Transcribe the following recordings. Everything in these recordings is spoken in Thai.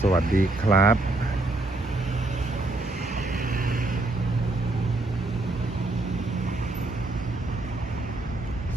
สวัสดีครับ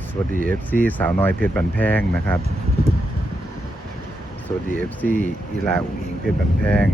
สวัสดี FC สาวน้อยเพชรบันแพงนะครับ สวัสดี FC อีลาอุงอิงเพชรบันแพง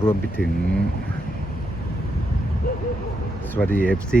รวมไปถึง สวัสดี FC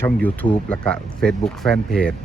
ช่อง YouTube แล้วก็ Facebook Fanpage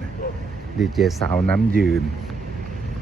ดีเจสาวน้ำยืน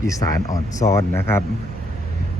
อีสานอ่อนซ่อนนะครับ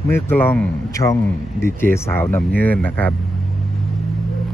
มื่อกล้องช่องดีเจสาวนำยืนนะครับ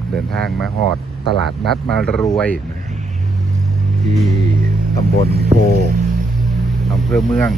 เดินทางมาหอดตลาดนัดมารวยนะที่ตำบลโพอำเภอเมือง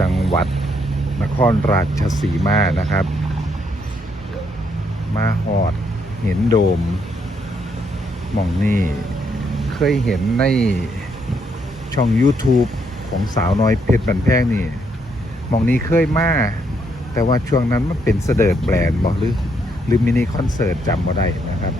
จังหวัดนครราชสีมานะครับ มาหอดเห็นโดมมองนี่เคยเห็นในช่อง YouTube ของสาวน้อยเพชรบันแพงนี่ มองนี้เคยมาแต่ว่าช่วงนั้นมันเป็นเสดิร์ดแบรนด์บอกหรือหรือมินิคอนเสิร์ตจำมาได้นะครับ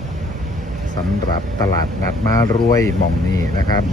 สำหรับตลาดนัดมารวยมองนี้นะครับ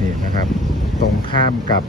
นี่นะครับ ตรงข้ามกับ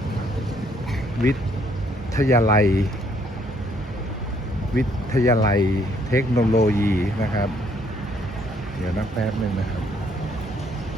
วิทยาลัย วิทยาลัยเทคโนโลยีนะครับ เดี๋ยวนักแป๊บหนึ่งนะครับ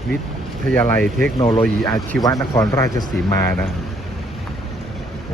วิทยาลัยเทคโนโลยีอาชีวะนครราชสีมานะ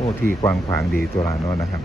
อ้ที่กว้างขวางดีตัวลานโนนนะครับ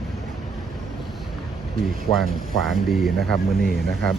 ที่กว้างขวางดีนะครับมือนี้นะครับ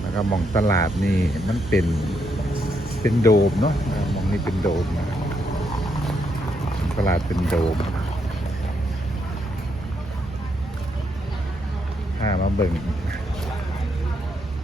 แล้วก็มองตลาดนี่มันเป็นเป็นโดมเนาะมองนี่เป็นโดมนะตลาดเป็นโดมถ้ามาเบิ่ง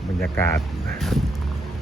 บรรยากาศ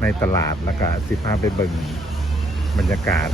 ในตลาดแล้วก็สิพาไปเบิ่งบรรยากาศ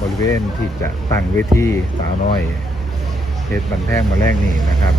บริเวณที่จะตั้งเวทีสาวน้อยเพชรบันแท่งมาแรกนี่นะครับ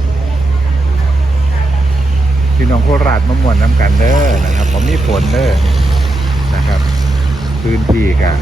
พี่น้องโคราชมะม่วนน้ำกันเด้อนะครับผมมีฝนเด้อนะครับ พื้นที่กับ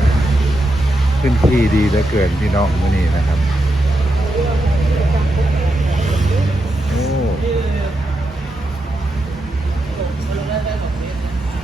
พื้นที่ดีเหลือเกินพี่น้องมื่อนี้นะครับ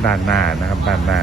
ด้านหน้านะครับด้านหน้า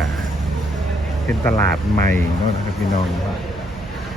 เป็นตลาดใหม่เนาะนะครับพี่น้อง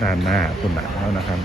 ด้านหน้าคุณหนักแล้วนะครับ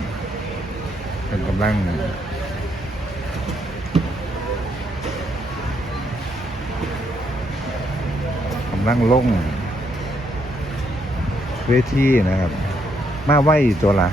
เป็นกำลังกำลังลง เวทีนะครับ มาไหวตัวละ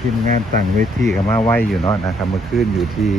ทีมงานตั้งเวทีกับมาไหวอยู่เนาะนะครับเมื่อคืนอยู่ที่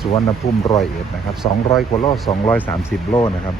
สวนภูมิร้อยเอ็ดนะครับสองร้อยกว่าโลสองร้อยสามสิบโลนะครับ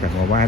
จากมาว่าน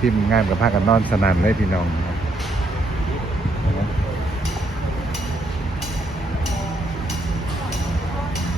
โอ้ทีมงานกับพากันนอนสนั่นเลยพี่น้องครับ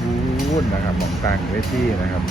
วูนนะครับมองตั้งเวทีนะครับ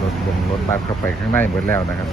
รถบงรถบัสเข้าไปข้างในหมดแล้วนะครับ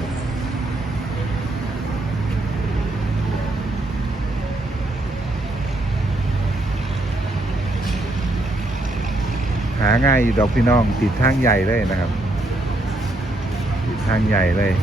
หาง่ายอยู่ดอกพี่น้องติดทางใหญ่เลยนะครับ ติดทางใหญ่เลย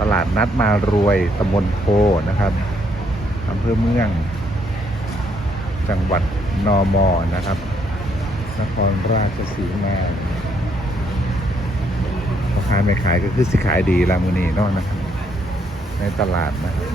ตลาดนัดมารวยตำบลโพนะครับอำเภอเมือง จังหวัดนอมอนะครับ นครราชสีมาราคาไม่ขายก็คือสิขายดีละมือนีนาะนะครับ ในตลาดนะครับ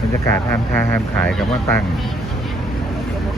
บรรยากาศห้านค้าห้านขายกับว่าตั้ง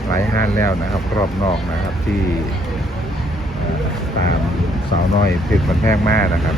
หลายห้านแล้วนะครับ รอบนอกนะครับที่ ตามสาวน้อยเพชรบันแพงมากนะครับ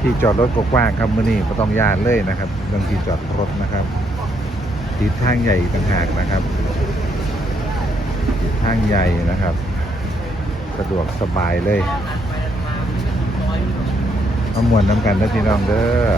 ที่จอดรถกว้างครับมื่อนี้ก็ต้องยานเลยนะครับเรื่องทีจอดรถนะครับ ติดทางใหญ่ต่างหากนะครับติดทางใหญ่นะครับ สะดวกสบายเลยมามวนน้ำกันนะพี่น้องเด้อ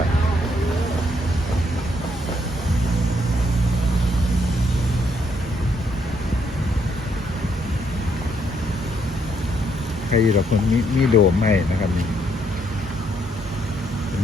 ใครอยู่กับคนมีมีโดมให้นะครับนี่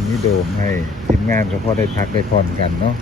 มีโดมให้ทีมงานก็พอได้พักได้ผ่อนกันเนาะ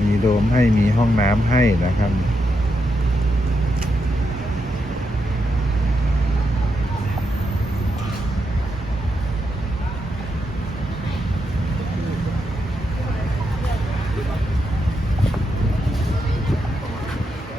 มีโดมให้มีห้องน้ำให้นะครับ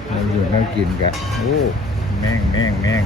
มาอยู่นั่ง กินกันโอ้แม่งแม่งแม่ง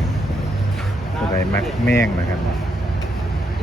ผู้ใดมักแม่งนะครับ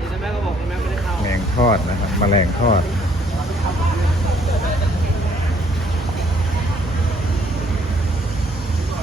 ใช่ไหมก็บอกใช่ไหมไม่ได้เข้าแมงทอดนะครับมแมลงทอด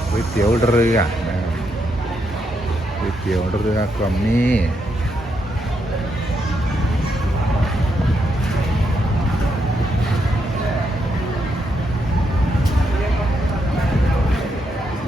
ก๋วยเตี๋ยวเรือนะครับก๋วยเตี๋ยวเรือกว่ามี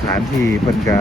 ถานที่เพิ่นก็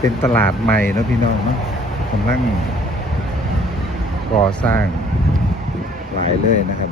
เป็นตลาดใหม่นะพี่น้องเนาะกำลังก่อสร้างหลายเลยนะครับ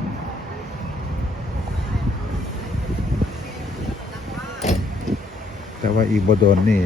แต่ว่าอีกบโดนนี่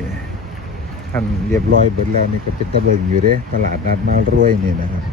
ท่านเรียบร้อยเบิดแล้วนี่ก็เป็นตะเบิงอยู่เด้ตลาดนัดมารวยนี่นะครับ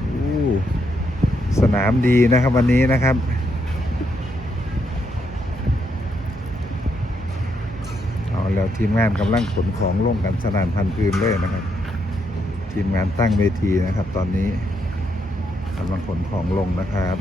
อู้สนามดีนะครับวันนี้นะครับ เอา แล้วทีมงานกำลังขนของลงกันสนานพันพื้นเลยนะครับ ทีมงานตั้งเวทีนะครับ ตอนนี้กำลังขนของลงนะครับ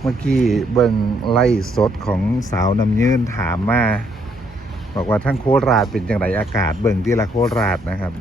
เมื่อกี้เบิ่งไล่สดของสาวน้ำยืนถามมาบอกว่าทั้งโคราชเป็นจังไรอากาศเบิ่งที่ละโคราชนะครับ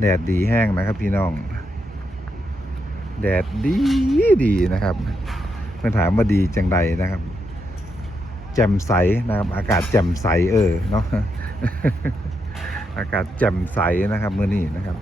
แดดดีแห้งนะครับพี่น้อง แดดดีดีนะครับ เพื่อถามว่าดีจังใดนะครับ แจ่มใสนะครับ อากาศแจ่มใสเออเนาะอากาศแจ่มใสนะครับมื่อนี้นะครับ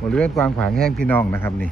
บริเวณกวางขวางแห้งพี่น้องนะครับนี่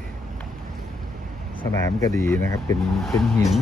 สนามก็ดีนะครับ เป็นเป็นหิน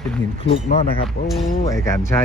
เป็นหินคลุกเนาะนะครับ โอ้ไอการใช่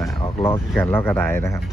นะออกล้อกันล้อกระไดนะครับ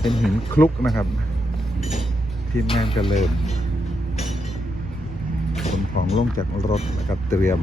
เป็นหินคลุกนะครับทีมงานก็เริ่ม ขนของลงจากรถนะครับเตรียม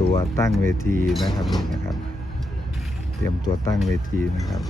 ตัวตั้งเวทีนะครับนี่นะครับ เตรียมตัวตั้งเวทีนะครับ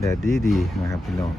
แดดดีดีๆนะครับพี่น้อง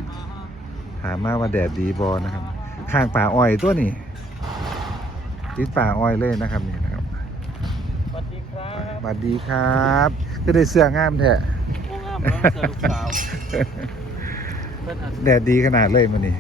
ถามมาว่าแดดดีบอนะครับ ข้างป่าอ้อยตัวนี้ติดป่าอ้อยเลยนะครับนี่นะครับสวัสดีครับสวัสดีครับ ก็ได้เสื้องามแท้โอ้งามแล้วเจอลูกสาวเพื่อนอาจแดดดีขนาดเลยมันนี่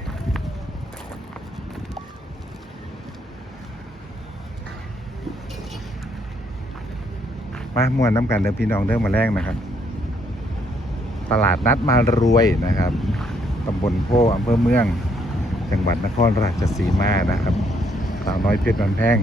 มาม่วนน้ำกันเดิมพี่น้องเดิมมาแรกนะครับ ตลาดนัดมารวยนะครับตำบลโพอำเภอเมือง จังหวัดนครราชสีมานะครับสาวน้อยเพชรบันแพง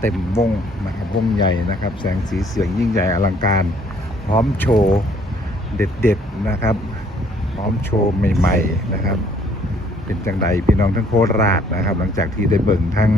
เต็มวงนะครับวงใหญ่นะครับ แสงสีเสียงยิ่งใหญ่อลังการ พร้อมโชว์เด็ดๆนะครับ พร้อมโชว์ใหม่ ๆ นะครับ เป็นจังใดพี่น้องทั้งโคราชนะครับ หลังจากที่ได้เบิ่งทั้ง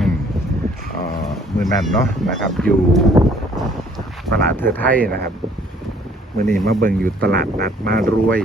เออมือนั่นเนาะนะครับ อยู่ตลาดเธอไทยนะครับมื่อนี้มาเบิ่งอยู่ตลาดนัดมารวย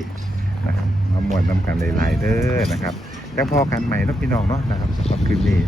นะครับมามวนนำกันหลายๆเด้อนะครับยังพอกันใหม่นะพี่น้องเนาะนะครับสำหรับคลิปนี้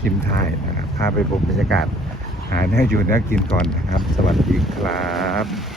ทิมไทยนะครับพาไปชมบรรยากาศหาเนื้อยู่เนื้อกินก่อนนะครับ สวัสดีครับ